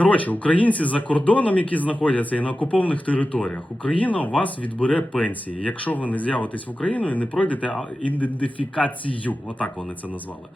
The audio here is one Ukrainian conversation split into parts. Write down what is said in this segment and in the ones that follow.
Коротше, українці за кордоном, які знаходяться і на окупованих територіях, Україна у вас відбере пенсії, якщо ви не з'явитесь в Україну і не пройдете ідентифікацію. Отак вони це назвали.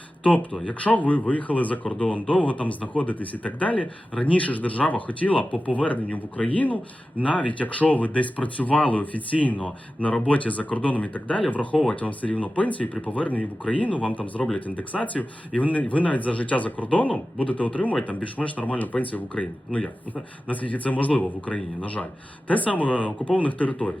Тобто, якщо ви виїхали за кордон, довго там знаходитесь і так далі, раніше ж держава хотіла по поверненню в Україну, навіть якщо ви десь працювали офіційно на роботі за кордоном і так далі, враховувати вам все рівно пенсію при поверненні в Україну вам там зроблять індексацію, і ви навіть за життя за кордоном будете отримувати там більш-менш нормальну пенсію в Україні. Ну як наскільки це можливо в Україні, на жаль, те саме окупованих територій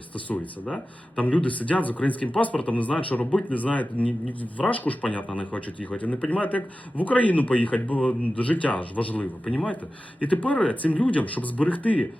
стосується. Да? Там люди сидять з українським паспортом, не знають, що робити, не знають ні, ні вражку ж, понятно, не хочуть їхати. Не розуміють, як в Україну поїхати, бо життя ж важливо, понімаєте? І тепер цим людям, щоб зберегти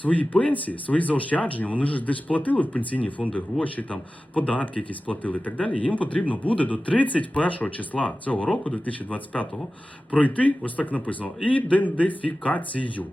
свої пенсії, свої заощадження, вони ж десь платили в пенсійні фонди гроші, там податки якісь платили і так далі. Їм потрібно буде до 31 числа цього року, 2025-го, пройти, ось так написано, ідентифікацію.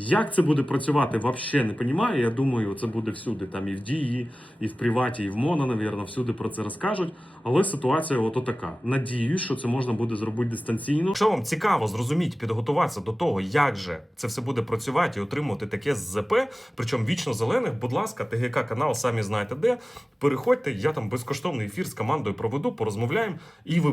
Як це буде працювати, взагалі не розумію. Я думаю, це буде всюди, там і в дії, і в приваті, і в моно, навірно, всюди про це розкажуть. Але ситуація ото така. Надіюсь, що це можна буде зробити дистанційно. Якщо вам цікаво зрозуміти, підготуватися до того, як же це все буде працювати і отримувати таке ЗП, причому вічно зелених, будь ласка, ТГК канал, самі знаєте де. Переходьте, я там безкоштовний ефір з командою проведу, порозмовляємо, і ви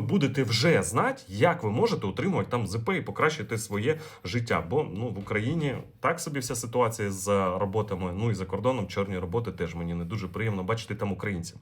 будете вже знати, як ви можете отримувати там ЗП і покращити своє життя. Бо ну в Україні так собі вся ситуація з роботами. Ну і за кордоном чорні роботи теж мені не дуже приємно бачити там українців.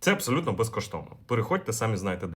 Це абсолютно безкоштовно. Переходьте, самі знаєте.